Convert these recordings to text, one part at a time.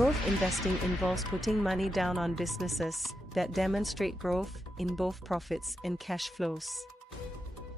Growth investing involves putting money down on businesses that demonstrate growth in both profits and cash flows.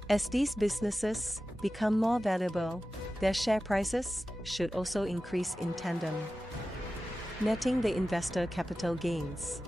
As these businesses become more valuable, their share prices should also increase in tandem, netting the investor capital gains.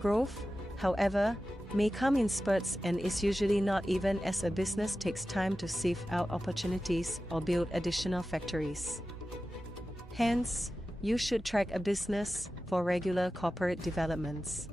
Growth, however, may come in spurts and is usually not even as a business takes time to sieve out opportunities or build additional factories. Hence, you should track a business for regular corporate developments.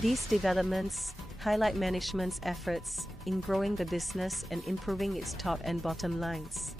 These developments highlight management's efforts in growing the business and improving its top and bottom lines.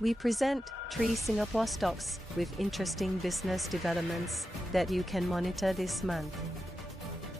We present three Singapore stocks with interesting business developments that you can monitor this month.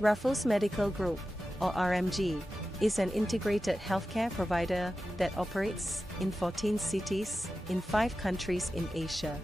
Raffles Medical Group, or RMG, is an integrated healthcare provider that operates in 14 cities in 5 countries in Asia.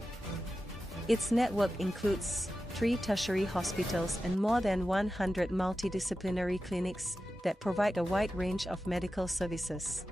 Its network includes three tertiary hospitals and more than 100 multidisciplinary clinics that provide a wide range of medical services.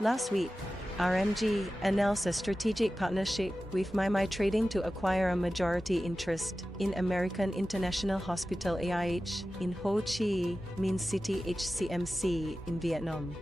Last week, RMG announced a strategic partnership with MyMy Trading to acquire a majority interest in American International Hospital AIH in Ho Chi Minh City HCMC in Vietnam.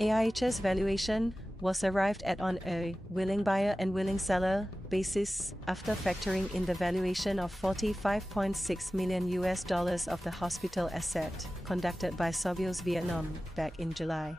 AIH's valuation was arrived at on a willing buyer and willing seller basis after factoring in the valuation of 45.6 million US dollars of the hospital asset conducted by Savills Vietnam back in July.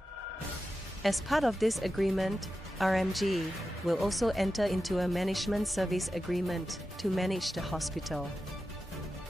As part of this agreement, RMG will also enter into a management service agreement to manage the hospital.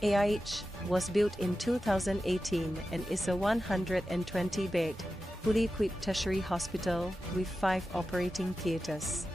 AIH was built in 2018 and is a 120 bed, fully equipped tertiary hospital with five operating theaters.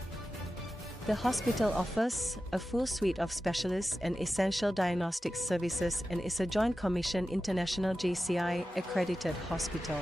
The hospital offers a full suite of specialists and essential diagnostic services and is a Joint Commission International JCI accredited hospital.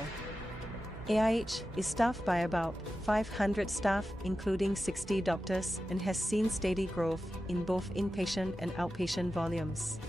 AIH is staffed by about 500 staff, including 60 doctors, and has seen steady growth in both inpatient and outpatient volumes.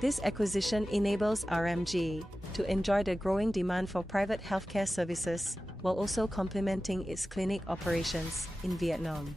This acquisition enables RMG to enjoy the growing demand for private healthcare services while also complementing its clinic operations in Vietnam.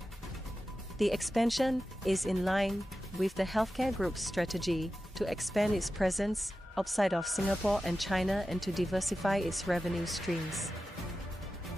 The expansion is in line with the healthcare group's strategy to expand its presence outside of Singapore and China and to diversify its revenue streams.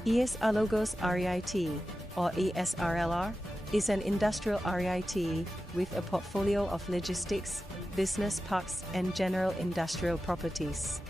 ESR-LOGOS REIT, or ESRLR, is an industrial REIT with a portfolio of logistics, business parks, and general industrial properties.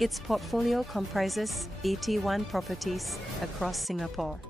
Its portfolio comprises 81 properties across Singapore,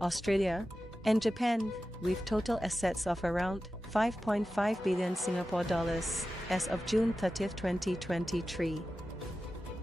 Australia, and Japan, with total assets of around 5.5 billion Singapore dollars as of June 30, 2023.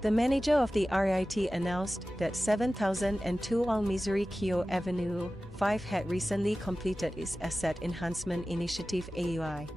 The manager of the REIT announced that 7002 Ang Mo Kio Avenue 5 had recently completed its Asset Enhancement Initiative AEI.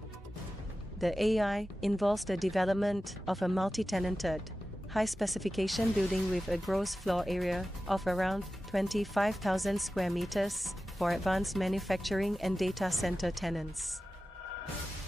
The AEI involves the development of a multi-tenanted, high-specification building with a gross floor area of around 25,000 square meters for advanced manufacturing and data center tenants.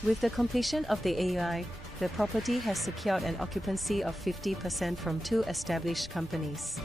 With the completion of the AEI, the property has secured an occupancy of 50% from two established companies.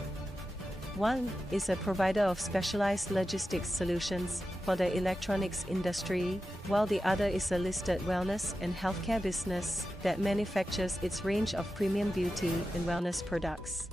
One is a provider of specialized logistics solutions for the electronics industry, while the other is a listed wellness and healthcare business that manufactures its range of premium beauty and wellness products.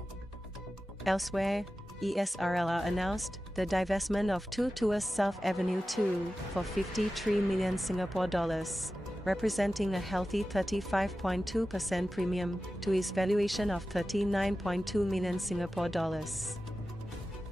Elsewhere, ESRLR announced the divestment of 2 Tuas South Avenue 2 for 53 million Singapore dollars, representing a healthy 35.2% premium to its valuation of 39.2 million Singapore dollars.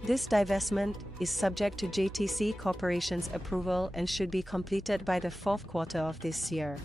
This divestment is subject to JTC Corporation's approval and should be completed by the fourth quarter of this year.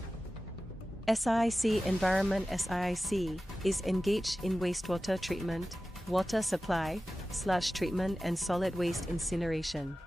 SIIC Environment SIIC is engaged in wastewater treatment, water supply, sludge treatment and solid waste incineration.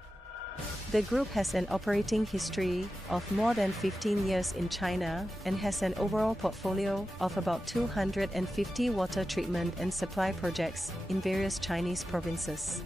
The group has an operating history of more than 15 years in China and has an overall portfolio of about 250 water treatment and supply projects in various Chinese provinces.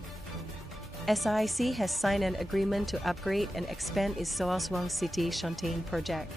SIIC has signed an agreement to upgrade and expand its Zaozhuang City Shanting project.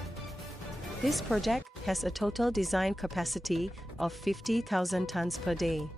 This project has a total design capacity of 50,000 tons per day.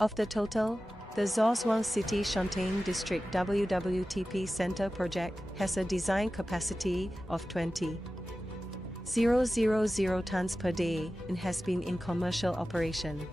Of the total, The Zaozhuang City Shanting District WWTP Center project has a design capacity of 20. 000 tons per day and has been in commercial operation.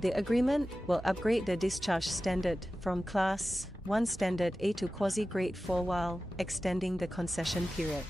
The agreement will upgrade the discharge standard from Class 1 Standard A to Quasi-Grade 4 while extending the concession period.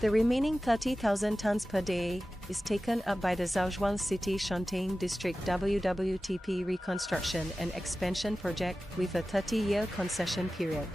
The remaining 30,000 tons per day is taken up by the Zaozhuang City Shanting District WWTP Reconstruction and Expansion Project with a 30-year concession period.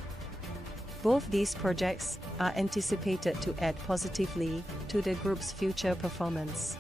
Both these projects are anticipated to add positively to the group's future performance.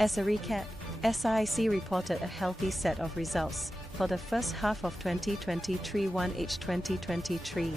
As a recap, SIIC reported a healthy set of results for the first half of 2023 1H 2023.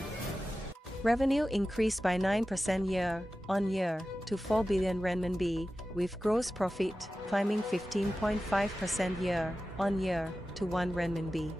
Revenue increased by 9% year-on-year to 4 billion renminbi, with gross profit climbing 15.5% year-on-year to 1 renminbi.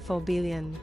4 billion.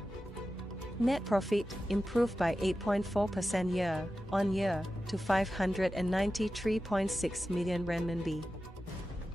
Net profit improved by 8.4% year-on-year to 593.6 million renminbi.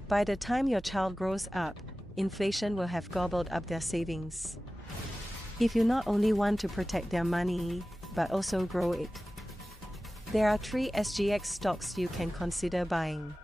By the time your child grows up, inflation will have gobbled up their savings. If you not only want to protect their money, but also grow it. There are three SGX stocks you can consider buying.